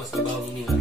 mas mabaho ang hininga.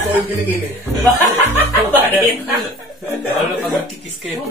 Ko yung kilikili. Bakit? Lalo na pag nagkikis kayo.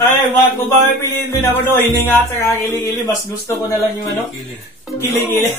Ay, ba, kung bakit piliin na ako no, hininga at saka kilikili, mas gusto ko na lang yung ano, Kili. kilikili.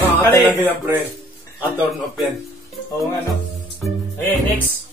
Pare. talaga yan, pre. Katorn off yan. Oo nga, no? Okay, next.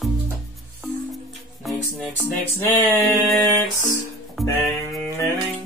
Next, next, next, next. Dang, dang. Dang,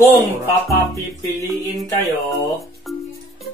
Kung papapipiliin kayo,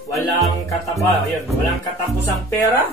walang katapa, ayun, walang katapusang pera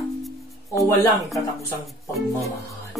o walang katapusang pagmamahal.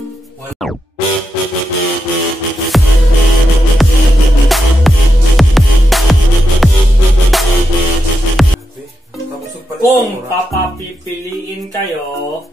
Pa Kung papapipiliin kayo,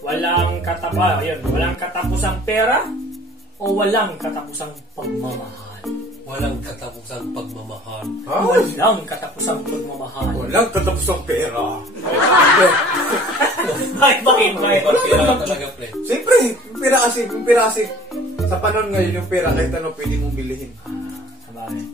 walang katapa, ayun, walang katapusang pera o walang katapusang pagmamahal. Walang katapusang pagmamahal. Ha? Walang katapusang pagmamahal. Walang katapos ang pera. Bakit, bakit, bakit? Pera lang talaga, pre. Siyempre, yung pera kasi, yung pera kasi, sa panahon ngayon, yung pera, kahit ano pwede mong bilihin. Sabagay.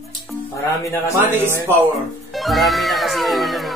Marami na kasi Money ano is ngayon. power. Marami na kasi yung ano, no?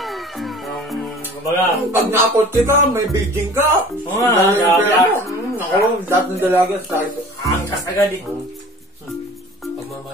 Yung, kumbaga, Pag nakapot kita, may building ka. Oo nga, Dahil yung grabe. pera mo, mm, Ako, lahat ng dalaga sa akin. angkas agad eh.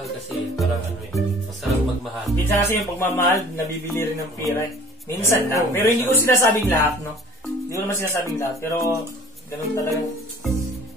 Pagmamahal kasi, parang ano eh, masarap magmahal. Minsan kasi yung pagmamahal, nabibili rin ng pera eh. Minsan lang. Pero hindi ko sinasabing lahat, no? Hindi ko naman sinasabing lahat. Pero, ganun talaga.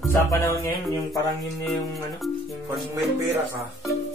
Sa panahon ngayon, yung parang yun na yung ano, yung Pag may pera ka,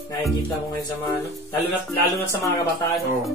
nakikita ko ngayon sa mga ano, lalo na, lalo na sa mga kabataan. oh, Oo.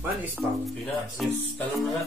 money is power. Yun na, next tanong na nga.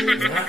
Yun na.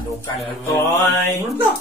Halo ka naman, Toy! Ano na?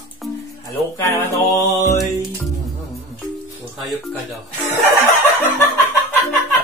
Toy! Hayop ka daw.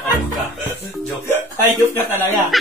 hayop ka. Joke. Hayop ka talaga.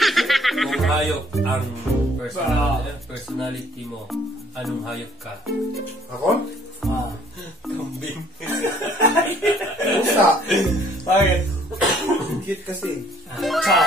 Kung hayop ang personal, eh, personality mo, anong hayop ka? Ako? Ah. Kambing. Pusa. Bakit? Cute kasi. Ciao!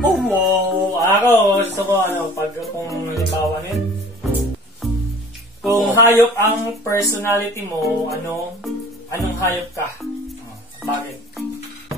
Oh, wow! Ako, gusto ko, ano, pag kung halimbawa ano yun, kung hayop ang personality mo, ano, anong hayop ka? Ah, Bakit?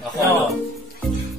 Ako Ano? ano?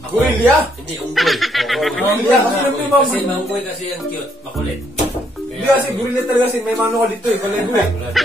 Ako, Gorilla? Hindi, unggoy. Oo, Gorilla, kasi Unggoy. may mga- Kasi manggoy kasi ang cute, makulit. Hindi kasi gorilla talaga kasi may mano ka dito eh. Balago eh. Wala na.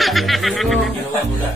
Ginawa mo na.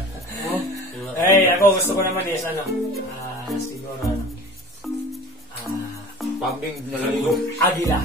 Ginawa- Eh, ako gusto ko naman is, ano, ah, siguro, ano, ah, Pambing nalaligo. agila.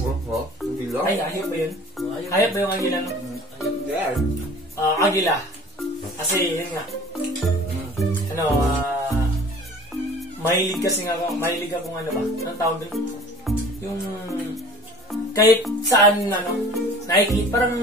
Oh, oh. Gorilla? Ay, hayop ba yun? Hayop. Hayop ba yung agila, no? Yeah. Ah, agila. Kasi, yun nga, ano, ah, mahilig kasi nga ako, mahilig akong ano ba, anong tawag doon? Yung, kahit saan, ano, nakikita, parang,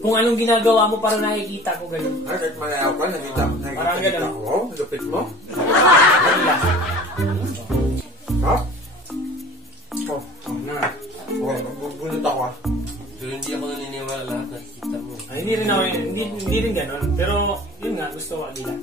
kung anong ginagawa mo, parang nakikita ko ganun. Ay, kahit malayaw ka, nakita, nakita, Parang nakita ganun. ko. Oh, lupit mo. hindi rin ako, hindi, hindi rin ganun. Pero, yun nga, gusto ko agila.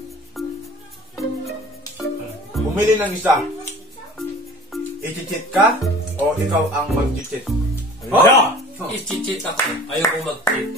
Bumili ng isa. I-cheat ka o ikaw ang mag-cheat? Yeah! I-cheat ako. Ayoko mag-cheat.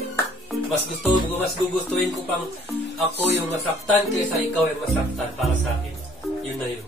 Mas gusto ko, mas gugustuhin ko pang ako yung masaktan kaysa ikaw yung masaktan para sa akin. Yun na yun.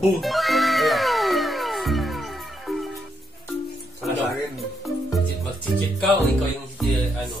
Boom! Akin, Cheat- Mag-cheat ka o ikaw yung eh, ano,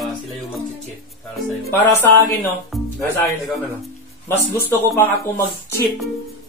ah, sila yung mag-cheat para sa'yo. Para sa akin, no? Para sa akin, ikaw na lang. mas gusto ko pa ako mag-cheat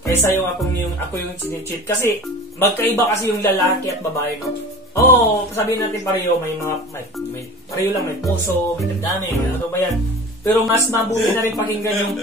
kaysa yung akong yung ako yung cheat kasi magkaiba kasi yung lalaki at babae no. Oo, sabihin natin pareho may mga may, may pareho lang may puso, may damdamin, ano ba yan. Pero mas mabuti na rin pakinggan yung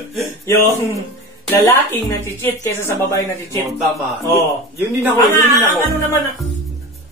yung lalaking na cheat kaysa sa babae na cheat. Oh, tama. Oo. Yun din ako, Ang, yun din ang, ako. ano naman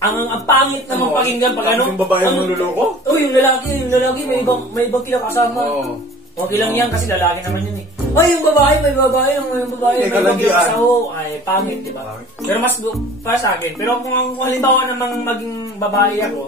ang ang pangit naman Oo. pakinggan pag ano. Yung babae ang ang- manluloko? Oh, yung lalaki, yung lalaki may ibang may ibang kinakasama. Oo. Okay lang yan kasi lalaki naman yun eh. Ay, yung babae, may babae, yung, yung babae, May may babae kalandian. sa oh, ay pangit, di ba? Pangit. Pero mas, gu- para sa akin, pero kung, kung halimbawa namang maging babae ako,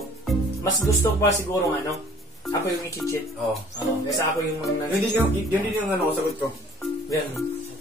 mas gusto ko pa siguro ano, ako yung ichichit. Oo. Oh, kasi ako yung mga Yun din yung, yun din yung ano, sagot ko. Yan.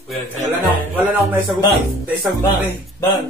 Well, Wala na, wala na akong may sagot Bang! eh. Dahil sagot Bang! na eh. Bang!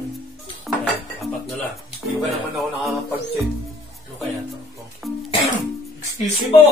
apat na lang. Hindi pa naman ako nakakapag-cheat. Excuse me po.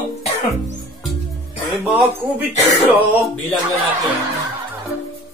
May mga kubit ko. Bilang lalaki,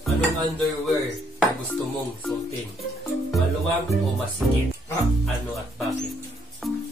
anong underwear na gusto mong suotin? Maluwag o masikip? Ano at bakit?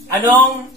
Anong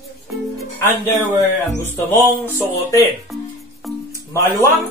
underwear ang gusto mong suotin? Maluwang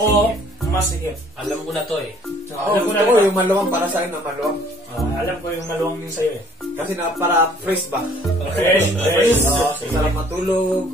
o masikip? Alam ko na to eh. Ako, Alam ko na ko yung maluwang para sa akin na maluwang. Ah, alam ko yung maluwang din sa'yo eh. Kasi na para fresh ba? Okay, yes. Oo, sarap matulog.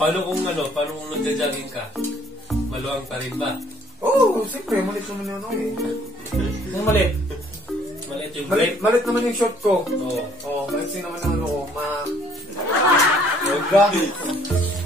Paano kung ano, paano kung nagja-jogging ka? Maluwang pa rin ba? Oo, oh, siyempre, malit naman yung ano eh. Yung mali. Maliit yung Malit, malit naman yung short ko. Oo. Oo, oh, malit naman yung ano ko. Ma... Yoga.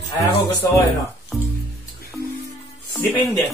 Ay ako gusto ko ano. Depende.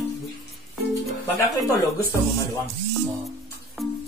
Pag ako'y tulog, gusto ko maluwang. Oo.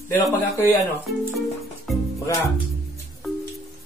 Pero pag ako'y ano, baga,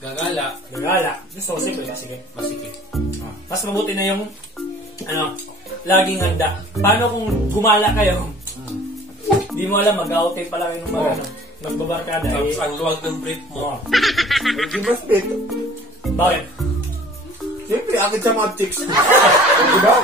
Gagala, gagala, gusto ko simple masikip. masikip. Ah, Mas mabuti na yung, ano, laging handa. Paano kung gumala kayo? Di mo alam, mag-outing pala kayo ng mga, Oh. ano, magbabarkada. Tapos Eh, ang luwag ng brief oh. mo. Hindi mas fit. Bakit? Siyempre, agad sa mga chicks. diba?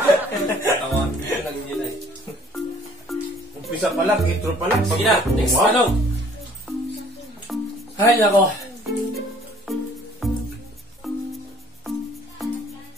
Ko lang yun eh. Umpisa pa lang, intro pa lang. Sige na, next tanong. Ay, nako.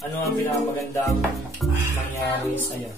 Ano ang pinakamagandang nangyari sa'yo?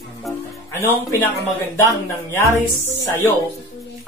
Nung bata? Anong pinakamagandang nangyari sa'yo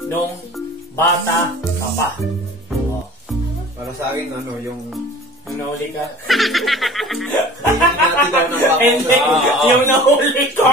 nung bata ka pa? Oh. Para sa akin, ano, yung... Nung nahuli ka? Natin daw ng bako. Hindi, Ah, ah. yung nahuli ka?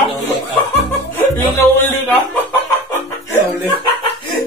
Yung nahuli ka?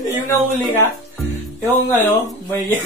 Yung nahuli ka? Yung ano, may...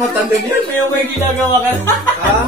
Matanda niya. yung may ginagawa ka na. Ha?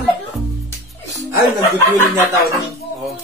Ay, yata ako nun. Oh,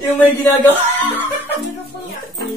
yung may ginagawa...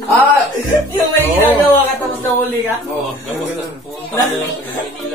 Ah! yung may ginagawa ka tapos nahuli ka. Oo, Tapos ganun. pumunta ka na lang,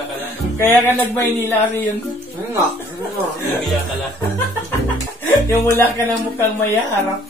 ka na. Kaya ka nag-Maynila kasi yun. Ano nga? Ano nga? Ka na. yung wala ka ng mukhang may harap.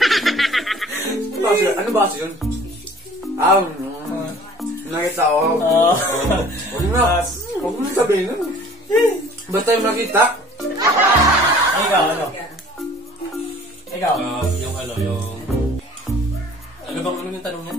Ano ba yun? Ah, mm, nakita ko. Oo. Huwag mo na. Huwag mo na sabihin nun. Basta yung nakita. ikaw, ano? Ikaw, Ah, yung ano, yung... Ano bang ano yung tanong niya?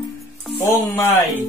kung may,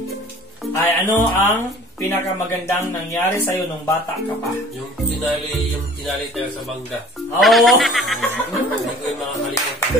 ay ano ang pinakamagandang nangyari sa'yo nung bata ka pa? Yung tinali, yung tinali tayo sa bangga. Oo! Hindi ko yung makakalimutan.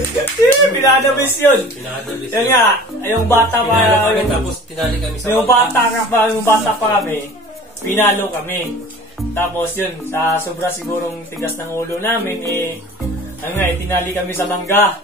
Pinadabis yun! Pinakadabis. Yun nga, yung bata pa, Pinalo kami, tapos tinali kami sa yung bangga. bata ka pa, yung bata pa kami, pinalo kami. Tapos yun, sa sobra sigurong tigas ng ulo namin, eh, ano nga, eh, tinali kami sa mangga.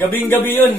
Gabing-gabi yun.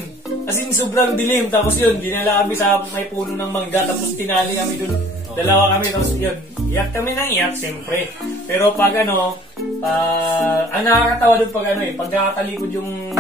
As in, sobrang dilim. Tapos yun, dinala kami sa may puno ng mangga. Tapos tinali kami dun. Dalawa kami. Tapos yun, iyak kami ng iyak, siyempre. Pero pag ano, ah, ang nakakatawa dun pag ano eh, pag nakatalikod yung,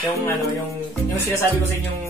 yung ano, yung, yung sinasabi ko sa inyong,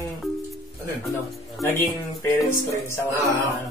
Ano ano, naging parents ko rin sa Ah. ano.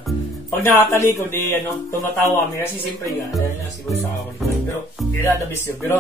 Pag nakatalikod, eh, ano, tumatawa kami kasi siyempre nga, dahil nga siguro sa kakulitan. Pero, ilalabis yun. Pero,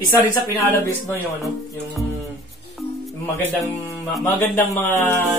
isa rin sa pinalabis mo yung ano, yung magandang ma- magandang mga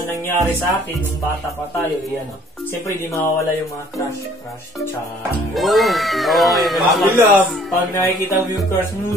nangyari sa akin nung bata pa tayo, yan ano. Siyempre hindi mawawala yung mga crush, crush, chat. Oo. Oo, yung Puppy love. Pag nakikita mo yung crush mo.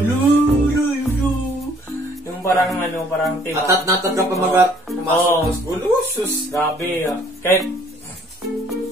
Yung parang ano, parang tema. Atat natat ka pa mag pumasok Oo. sa school. Oh, sus. Grabe. ah. Kahit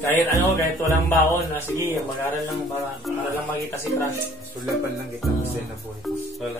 kahit ano, kahit walang baon, na sige, mag-aral lang para, para lang makita si crush. Sulapan lang kita kasi na po.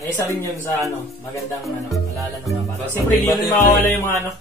Eh, isa rin yun sa ano, magandang ano, alala ng mga bata. Siyempre, hindi yun eh. yung mga ano,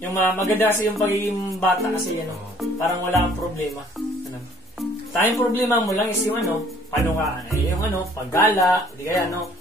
yung mga maganda kasi yung pagiging bata kasi ano, parang wala kang problema. Ano. Tayong problema mo lang is yung ano, paano ka, eh, yung ano, paggala, di kaya ano,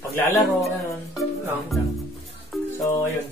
paglalaro, ganun. Lang. So, yun.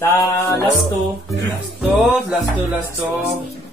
Sa last two, Last to, last to, last to.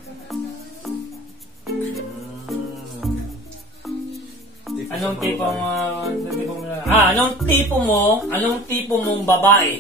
Anong tipo mo, anong tipo mo, ah, anong tipo mo, anong tipo mong babae?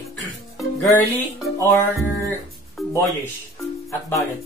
Girly or boyish? At bakit?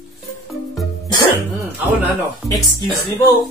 Hmm, ako na ano. Excuse me po.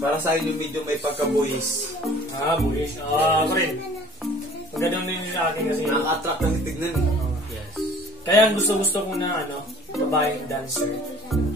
Para sa akin yung medyo may pagka-boys. Ah, boyish. Ah, ako rin. Ganun din yung akin kasi. Nakaka-attract ng tignan. eh. Yes. Kaya ang gusto-gusto ko na, ano, babaeng dancer.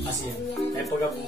Kasi yun. Kaya pag ako,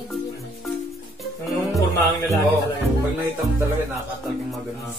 ano, yung forma ang parang lalaki Oo, talaga. pag nakita mo talaga, nakakatal yung mga ganun.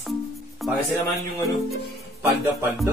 Kasi naman yung ano, Panda-panda.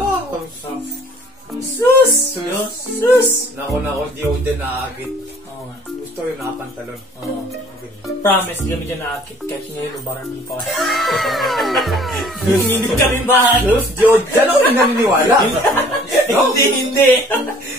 sus! Sus. Sus! Nako, nako, di ako din nakakit. Oo nga. Gusto ko yung nakapantalon. Oo. Okay. Promise, hindi kami dyan naakit kahit ngayon ubaran di pa. hindi kami mahal. Sus, Diyo, dyan ako hindi naniniwala. no? Hindi, hindi.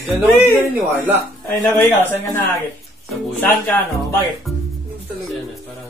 Dyan ako hindi naniniwala. Ay, naku, ikaw, saan ka naakit? Sa buhay. Saan ka, no? Bakit?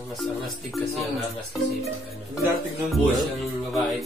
Ano, mas angastig kasi ang angas kasi pag ano. Hindi dating nun. Bush ang babae.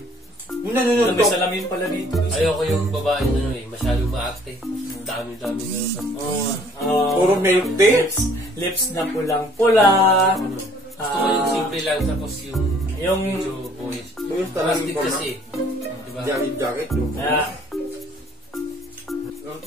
Ano, nanonood may ko. salamin pala dito. Ayoko yung babae na ano eh, masyadong maarte. Dami-dami na yun. Oo. ah, Puro milk tea. lips, lips na pulang-pula. Ano, gusto ko yung Ah. simple lang tapos yung Yung, medyo boyish. Yung forma. kasi. Diba? Jacket, jacket.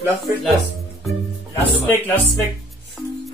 Last ko. Last. Ano pick, last pick.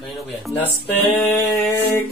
Kanino ba yan? Last pick.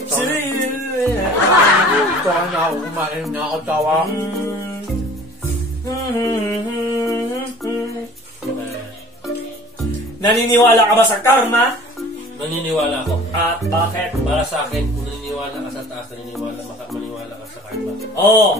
Saan na ako kumain, nakakatawa. Naniniwala ka ba sa karma? maniniwala ako. At bakit? Para sa akin, kung naniniwala ka sa taas, naniniwala, maka, maniwala ka sa karma. Oo.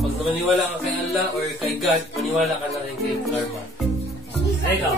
Pag maniwala ka kay Allah or kay God, maniwala ka na rin kay karma. Ay, ikaw.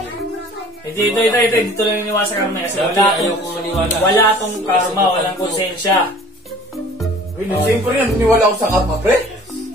Hindi, ito, ito, ito, dito lang naniniwala sa karma. Kasi wala maniwala. wala akong karma, walang konsensya. Uy, siyempre yan, naniwala ako sa karma, pre.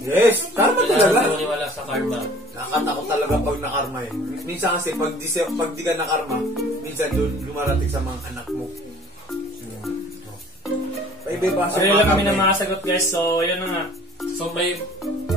Yes, karma talaga. ko maniwala sa karma. Nakakatakot talaga pag nakarma eh. Minsan kasi pag di, pag di ka nakarma, minsan doon lumarating sa mga anak mo. Paiba-iba So, yun lang kami ng mga sagot, guys. So, yun na nga. So may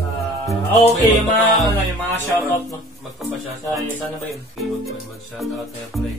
Ah, okay, yung mga, ano, yung mga shoutout mo. magpapashoutout. Sa, sana ba yun? Okay, mag- mag-shoutout tayo pre.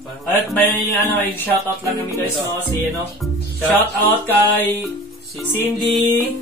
Ah, At may, ano, may shoutout lang kami, guys, no? Si, ano, shoutout kay Cindy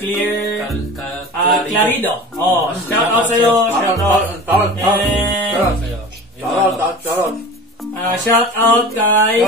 Clear ah, Clarido. Oh, shoutout sa'yo, shoutout. Yung Tarot, ano, tarot, tarot. ah, shoutout kay...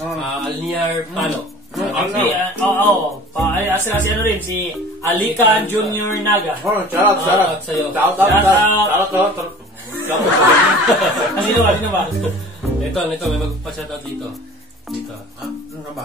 Ah, Alniar Palo. Ah, oo, oo. Pa, ay, ah, sila si ano rin, si Alika Junior Naga. Oh, charot, charot. Tarot sa'yo. Tarot, Ah, sino ba? Ito, ito, may magpa-shoutout dito. Dito. Ah, Ano ka ba?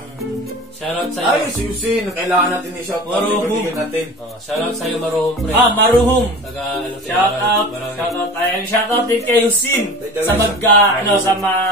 Shoutout sa'yo. Ay, si Yusin, kailangan natin i-shout out. Maruhum. Ibigyan natin. Oh, shoutout sa'yo, Marohong pre. Ah, Maruhum. Taga, ano, taga- Shout out, Marami. shout out, ayun, shout out din kay Husin sa magka, ano, sa mga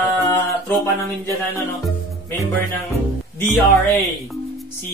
tropa namin dyan, ano, no, member ng DRA, si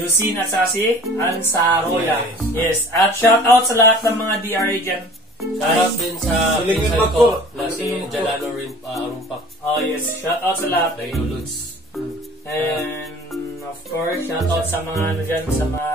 Husin at saka si Ansaroya. Yes. At shout out sa lahat ng mga DRA dyan. Shoutout din sa Galing pinsan ko magko. na si yung Jalano Rim, uh, Rumpak. Oh, yes. Shout out sa lahat. Kay Luluds. And, of course, shout out sa mga, ano dyan, sa mga,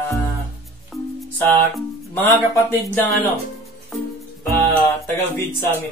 sa mga kapatid ng, ano, ba, taga-vid sa amin.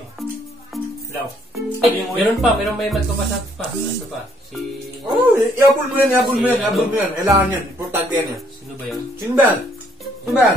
Hello. Ay, meron pa, meron may magpapashoutout pa. Ano pa? Si... Oh, iabol mo yan, iabol mo yan, iabol mo yan. Kailangan yan. Importante yan yan. Sino ba yun? Sino ba yan? Ko. Oh,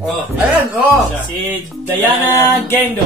Oh, ayan, oh. Si Diana Gendo.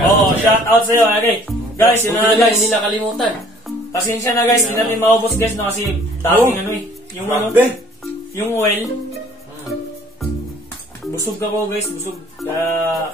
Oh, shout out sa'yo. Okay. Guys, yun na guys. hindi nakalimutan. Pasensya na guys, hindi natin maubos guys no kasi daming Oh. ano eh. Yung ano, yung oil, busog ako guys, busog. Uh,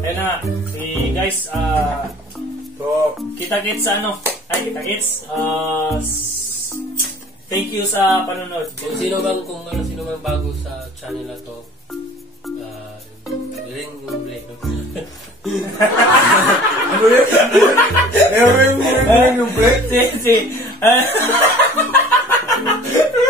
ayun na. Si guys, ah, So, kita-kits sa ano. Ay, kita-kits. Ah, s- thank you sa panonood. Kung sino bang, kung ano, sino bang bago sa channel na to, uh, ring yung break. ano yun? Meron yung meron yung break. si, si,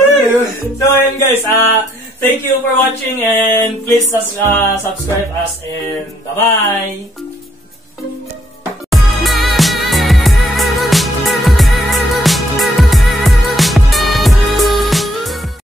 Ano yun? so ayun guys, uh, thank you for watching and please uh, subscribe us and bye-bye!